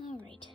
All right.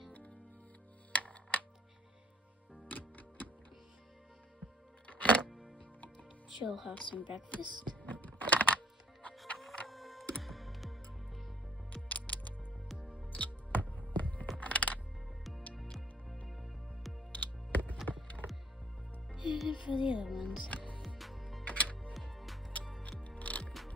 She'll have some breakfast. And for the other ones.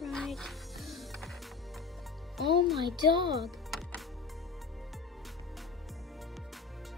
Right. Oh my dog.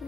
How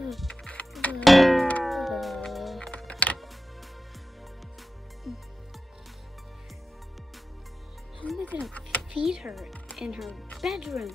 am I gonna feed her in her bedroom?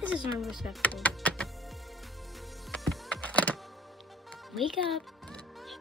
This is unrespectful. Wake up.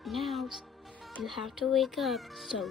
Now, you have to wake up, Soph.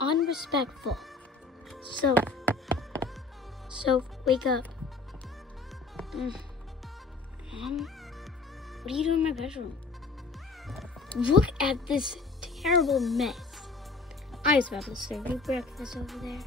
Unrespectful. Soph. Soph, wake up. Mm. Mom, what are you doing in my bedroom? Look at this terrible mess. I was about to serve you breakfast over there.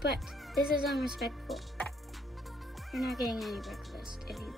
But this is unrespectful. You're not getting any breakfast if you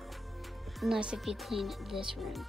unless if you clean this room.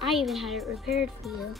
I even had it repaired for you.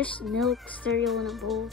Just milk, cereal in a bowl.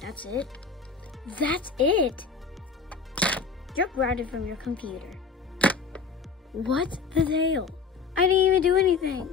That's it. That's it. You're grounded from your computer. What the hell? I didn't even do anything.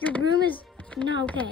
Your room is not okay.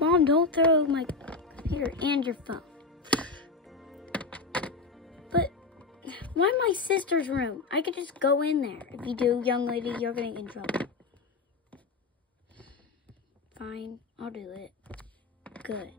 Mom, don't throw my computer and your phone. But why my sister's room? I could just go in there. If you do, young lady, you're gonna get in trouble. Fine, I'll do it. Good.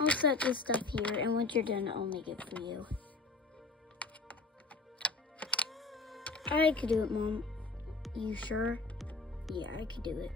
I'll set this stuff here, and once you're done, I'll make it for you. I could do it, Mom. You sure? Yeah, I could do it.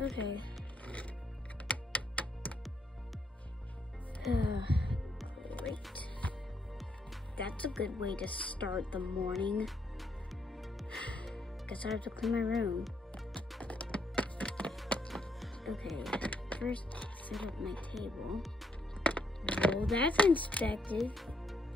Okay. Uh, great. That's a good way to start the morning. Guess I have to clean my room. Okay, first set up my table. Oh, that's inspected.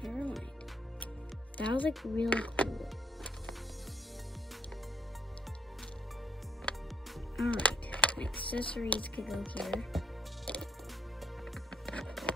Never mind. That was like really cool. Alright, my accessories could go here.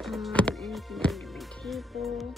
Um, anything under my table?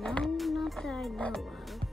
No, not that I know of.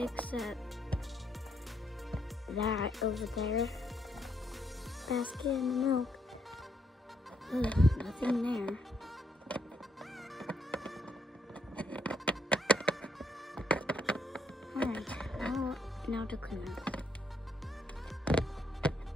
Except that over there. Basket and milk. Ugh, nothing there. Alright, now, now to clean up.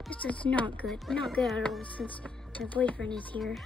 This is not good. Not good at all since my boyfriend is here.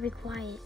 Be quiet.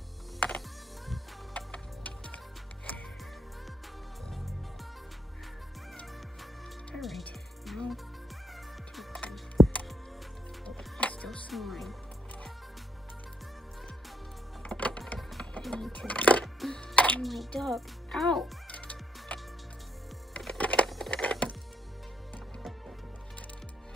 Oh, my dog. Ow!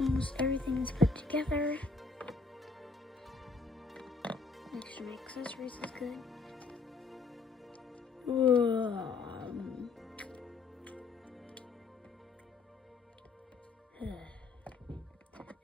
Almost everything is put together. Make sure my accessories is good.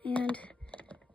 And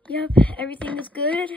yep, everything is good.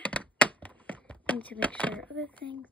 Need to make sure other things.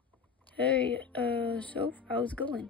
Hey, uh, Soph, how's it going?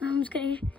Mom's getting.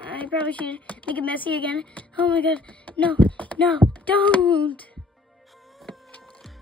I probably should make it messy again. Oh my god. No, no, don't.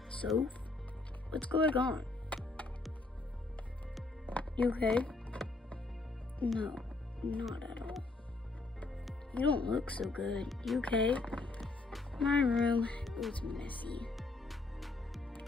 Soph, what's going on? You okay? No, not at all. You don't look so good. You okay? My room was messy.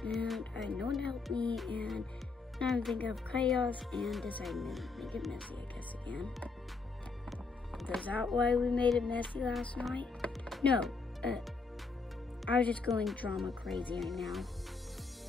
And I no one to help me, and Now I'm thinking of chaos and deciding to make it messy, I guess, again. Is that why we made it messy last night? No, uh, I was just going drama crazy right now.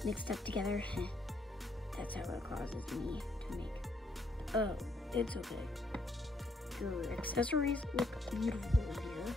Mixed up together. That's how it causes me to make. Oh, it's okay. Your accessories look beautiful here.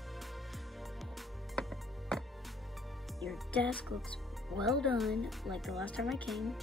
Your desk looks well done, like the last time I came.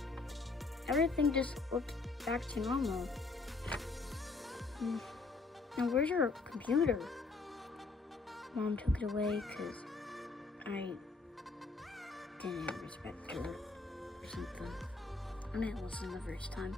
Everything just looked back to normal. Hmm. Now, where's your computer? Mom took it away because I didn't respect her or something. I listen the first time.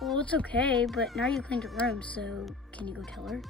Well, it's okay, but now you cleaned your room, so can you go tell her?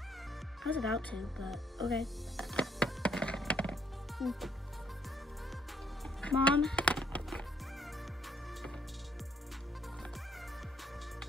I was about to, but okay. Mom?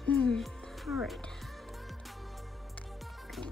Hmm, alright.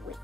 Wait.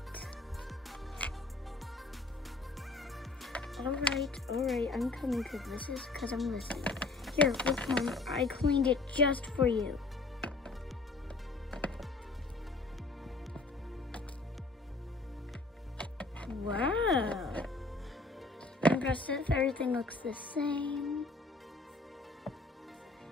Alright, alright, I'm coming because this is because I'm listening. Here, look, Mom, I cleaned it just for you. Impressive. Everything looks the same.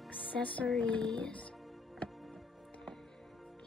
Accessories.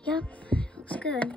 Yep, looks good.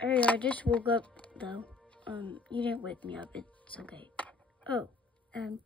Hey, I just woke up though. Um, you didn't wake me up. It's okay. Oh, um,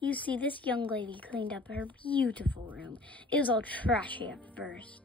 you see, this young lady cleaned up her beautiful room. It was all trashy at first.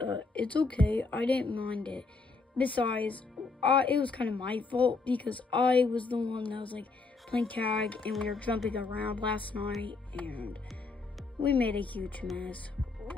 Uh, it's okay. I didn't mind it. Besides, I, it was kind of my fault because I was the one that was like playing tag and we were jumping around last night and we made a huge mess.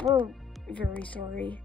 We're very sorry.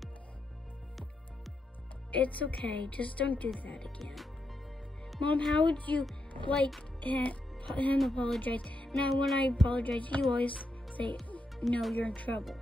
It's okay. Just don't do that again. Mom, how would you like him, apologize? Now, when I apologize, you always say, no, you're in trouble.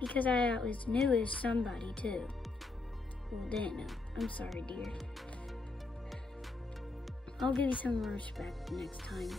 Because I always knew it was somebody, too. Well, didn't know. I'm sorry, dear. I'll give you some more respect next time.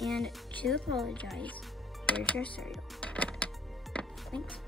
And to apologize, here's your cereal. Thanks.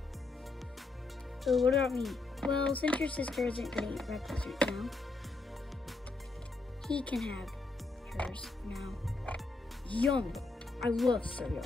So what about me? Well, since your sister isn't gonna eat breakfast right now, he can have hers now. Yum! I love cereal.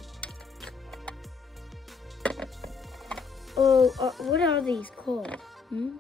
Oh, uh, what are these called? Hmm?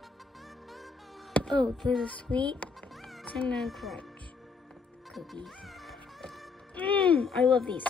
Oh, they're the sweet cinnamon crunch cookies. Mmm, I love these.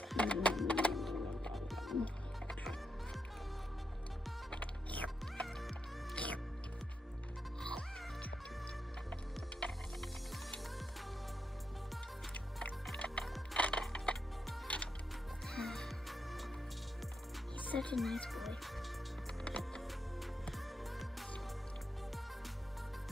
He's such a nice boy.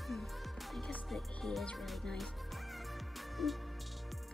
Hmm, I guess that he is really nice.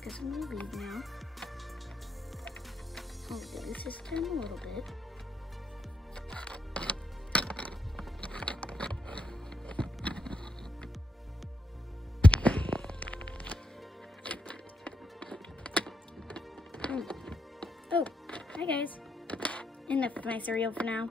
Guess I'm gonna leave now. I'll do the system a little bit. Hmm. Oh, hi guys. Enough of my cereal for now.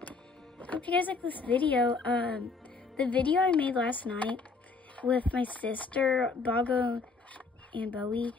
Hope you guys like this video. Um, the video I made last night with my sister, Bago and Bowie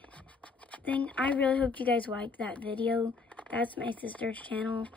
thing, I really hope you guys liked that video. That's my sister's channel,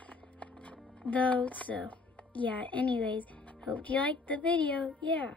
though, so, yeah, anyways, hope you liked the video. Yeah,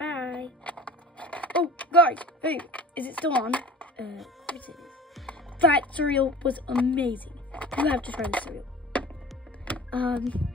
bye. Oh, guys, hey, is it still on? Uh, where's it? That cereal was amazing. You have to try the cereal. Um,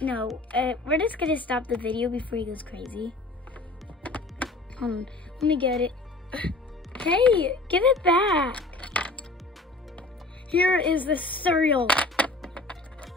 no, uh, we're just gonna stop the video before he goes crazy. Hold on, let me get it. Hey, give it back. Here is the cereal.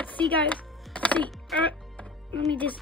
See, guys, see, uh, let me just,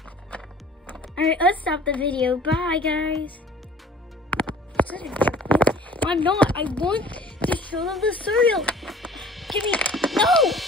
all right, let's stop the video. Bye, guys. I'm not, I want to show them the cereal. Give me, no!